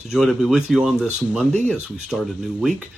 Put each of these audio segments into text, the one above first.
It's a joy to be with you on this Monday as we start a new week.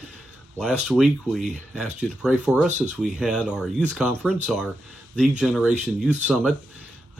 Last week we asked you to pray for us as we had our youth conference, our The Generation Youth Summit,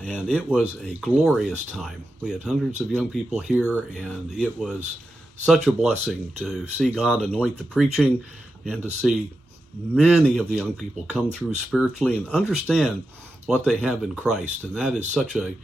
and it was a glorious time. We had hundreds of young people here, and it was such a blessing to see God anoint the preaching and to see many of the young people come through spiritually and understand what they have in Christ. And that is such a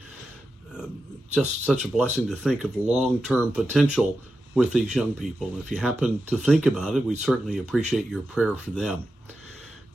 just such a blessing to think of long term potential with these young people. If you happen to think about it, we certainly appreciate your prayer for them.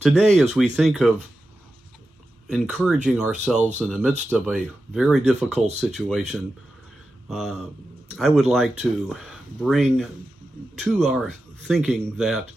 Today, as we think of encouraging ourselves in the midst of a very difficult situation, uh, I would like to bring to our thinking that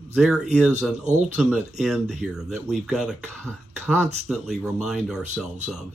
there is an ultimate end here that we've got to co- constantly remind ourselves of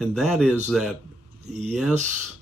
and that is that, yes,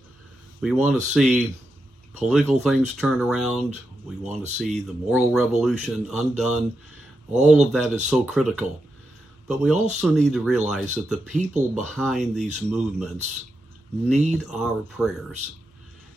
we want to see political things turn around, we want to see the moral revolution undone. All of that is so critical. But we also need to realize that the people behind these movements need our prayers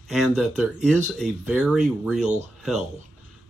and that there is a very real hell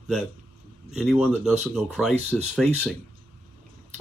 that anyone that doesn't know Christ is facing.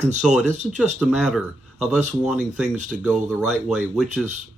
And so it isn't just a matter of us wanting things to go the right way, which is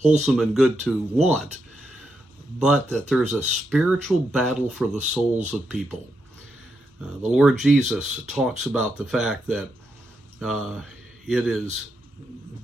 wholesome and good to want, but that there's a spiritual battle for the souls of people. Uh, the Lord Jesus talks about the fact that uh, it is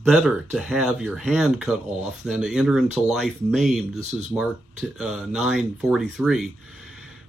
better to have your hand cut off than to enter into life maimed. This is Mark uh, 9 43.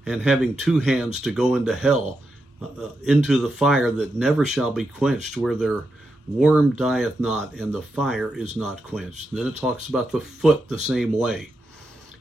And having two hands to go into hell, uh, into the fire that never shall be quenched, where their worm dieth not, and the fire is not quenched. And then it talks about the foot the same way.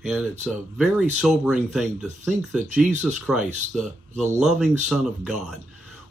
And it's a very sobering thing to think that Jesus Christ, the, the loving Son of God,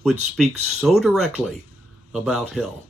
would speak so directly about hell.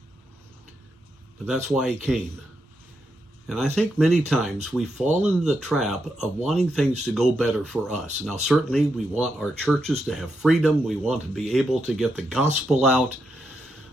But that's why he came. And I think many times we fall into the trap of wanting things to go better for us. Now, certainly, we want our churches to have freedom. We want to be able to get the gospel out.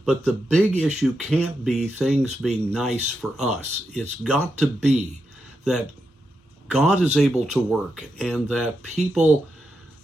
But the big issue can't be things being nice for us. It's got to be that God is able to work and that people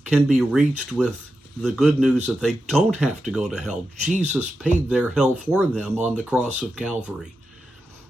can be reached with the good news that they don't have to go to hell. Jesus paid their hell for them on the cross of Calvary.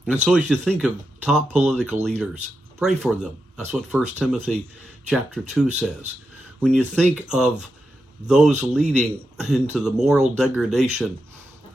And so as you think of top political leaders, pray for them. That's what 1 Timothy chapter 2 says. When you think of those leading into the moral degradation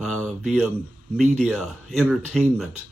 uh, via media, entertainment,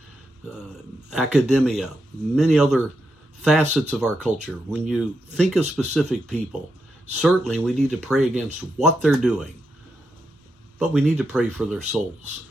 uh, academia, many other facets of our culture. When you think of specific people, certainly we need to pray against what they're doing, but we need to pray for their souls.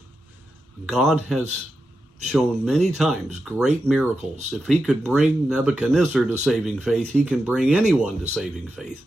God has shown many times great miracles. If he could bring Nebuchadnezzar to saving faith, he can bring anyone to saving faith.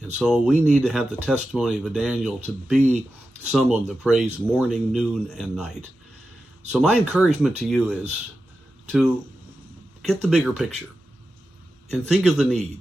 And so we need to have the testimony of a Daniel to be someone that prays morning, noon, and night. So, my encouragement to you is to get the bigger picture and think of the need.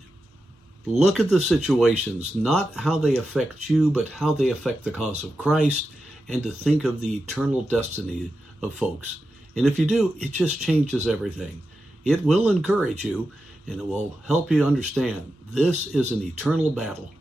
Look at the situations, not how they affect you, but how they affect the cause of Christ, and to think of the eternal destiny of folks. And if you do, it just changes everything. It will encourage you and it will help you understand this is an eternal battle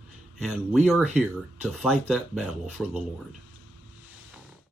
and we are here to fight that battle for the Lord.